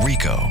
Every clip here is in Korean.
Rico.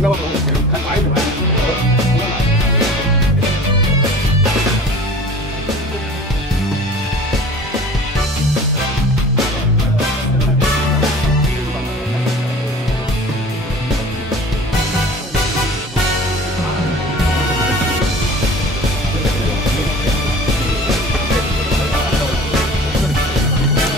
そんなことです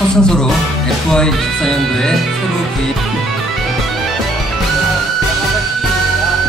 첫 순서로 FY 24년도에 새로 구입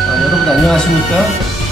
어, 여러분 안녕하십니까?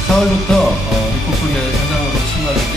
4월부터 어, 리코폴리아의 사장으로 취임하게 된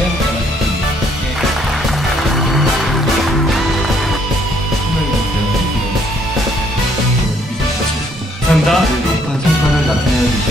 감사합니다. 어떤 성과를 나타내어 주신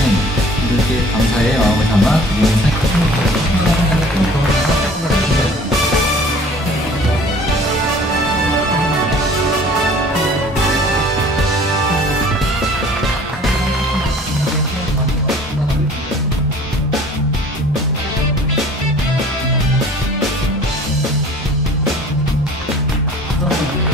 분들께 감사의 마음을 담아 드리는 리코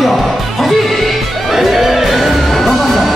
코리아 화이팅! 감사합니다.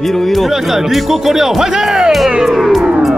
위로 위로 리코 코리아 화이팅!